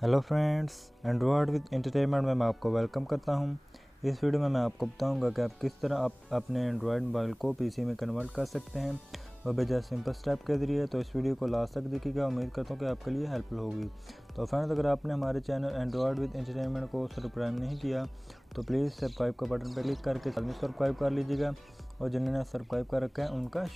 Hello friends Android with entertainment में मैं आपको वेलकम करता हूँ। इस वीडियो में मैं आपको बताऊँगा कि आप किस तरह आप अपने एंड्रॉयड मोबाइल को पीसी में कन्वर्ट कर सकते हैं। वह भी सिंपल स्टेप के ज़रिए तो इस वीडियो को लास्ट तक देखिएगा। उम्मीद करता हूँ कि आपके लिए हेल्पफुल होगी। तो फ्रेंड्स अगर आपने हमारे चैनल एंड्रॉयड विद एंटरटेनमेंट को सब्सक्राइब नहीं किया तो प्लीज़ सब्सक्राइब का बटन पर क्लिक करके सब्सक्राइब कर लीजिएगा। और जिन्होंने सब्सक्राइब कर रखा है, उनका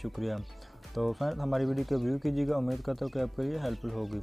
शुक्रिया। तो फ्रेंड्स हमारी वीडियो को व्यू कीजिएगा। उम्मीद करता हूँ कि आपके लिए हेल्पफुल होगी।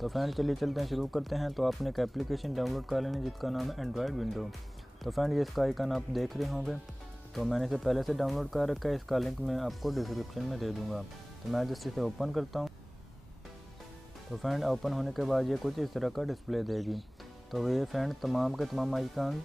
तो फ्रेंड चलिए चलते हैं, शुरू करते हैं। तो आपने एक एप्लीकेशन डाउनलोड कर लेनी जिसका नाम है एंड्रॉयड विंडो तो फ्रेंड ये इसका आइकन आप देख रहे होंगे। तो मैंने इसे पहले से डाउनलोड कर रखा है, इसका लिंक मैं आपको डिस्क्रिप्शन में दे दूँगा। तो मैं जस्ट इसे ओपन करता हूँ। तो फ्रेंड ओपन होने के बाद ये कुछ इस तरह का डिस्प्ले देगी। तो ये फ्रेंड तमाम के तमाम आइकन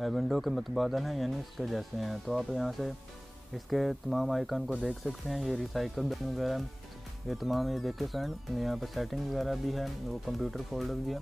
विंडो के मतबादल हैं, यानी इसके जैसे हैं। तो आप यहाँ से इसके तमाम आइकन को देख सकते हैं। ये रिसाइकल वगैरह। ये तमाम ये देखिए फ्रेंड यहाँ पर सेटिंग वगैरह भी है, वो कंप्यूटर फोल्डर भी है।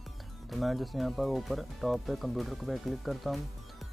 तो मैं जिस यहाँ पर ऊपर टॉप पे कंप्यूटर पे क्लिक करता हूँ।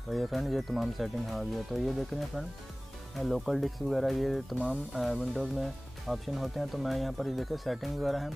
तो ये फ्रेंड ये तमाम सेटिंग आ गई है तो ये देख रहे हैं फ्रेंड लोकल डिस्क वगैरह, ये तमाम विंडोज़ में ऑप्शन होते हैं। तो मैं यहाँ पर ये देखें सेटिंग वगैरह है।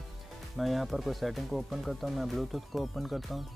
मैं यहाँ पर कोई सेटिंग को ओपन करता हूँ, मैं ब्लूटूथ को ओपन करता हूँ।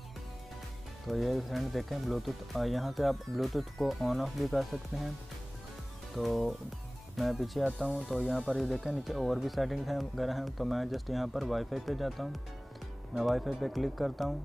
तो ये फ्रेंड देखें ब्लूटूथ यहाँ से आप ब्लूटूथ को ऑन ऑफ़ भी कर सकते हैं। तो मैं पीछे आता हूँ तो यहाँ पर ये देखें, नीचे और भी सेटिंग्स हैं वगैरह हैं तो मैं जस्ट यहाँ पर वाईफाई पे जाता हूँ। मैं वाईफाई पे क्लिक करता हूँ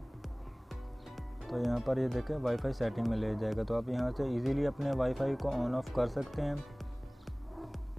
तो यहाँ पर ये देखें वाईफाई सेटिंग में ले जाएगा। तो आप यहाँ से इजीली अपने वाईफाई को ऑन ऑफ़ कर सकते हैं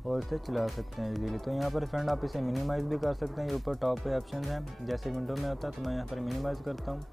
और इसे चला सकते हैं इजीली तो यहाँ पर फ्रेंड आप इसे मिनिमाइज़ भी कर सकते हैं, ये ऊपर टॉप पे ऑप्शन हैं। जैसे विंडो में होता है तो मैं यहाँ पर मिनिमाइज़ करता हूँ।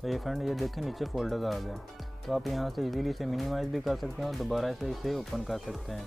तो ये फ्रेंड ये देखें, नीचे फोल्डर्स आ गए। तो आप यहाँ से इजीली इसे मिनिमाइज़ भी कर सकते हैं और दोबारा से इसे ओपन कर सकते हैं।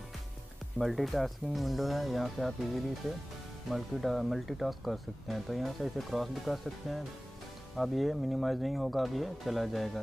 मल्टीटास्किंग विंडो है, यहाँ से आप इजीली से मल्टी मल्टी टास्क कर सकते हैं। तो यहाँ से इसे क्रॉस भी कर सकते हैं। अब ये मिनिमाइज़ नहीं होगा, अब ये चला जाएगा।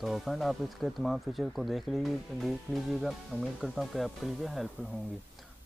तो फ्रेंड आप इसके तमाम फीचर को देख लीजिए, देख लीजिएगा। उम्मीद करता हूँ कि आपके लिए हेल्पफुल होंगी।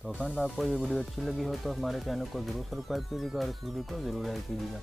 तो फ्रेंड आपको ये वीडियो अच्छी लगी हो तो हमारे चैनल को ज़रूर सब्सक्राइब कीजिएगा और इस वीडियो को ज़रूर लाइक कीजिएगा।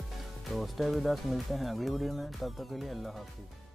तो स्टे विदास मिलते हैं अगली वीडियो में। तब तक के लिए अल्लाह हाफिज़।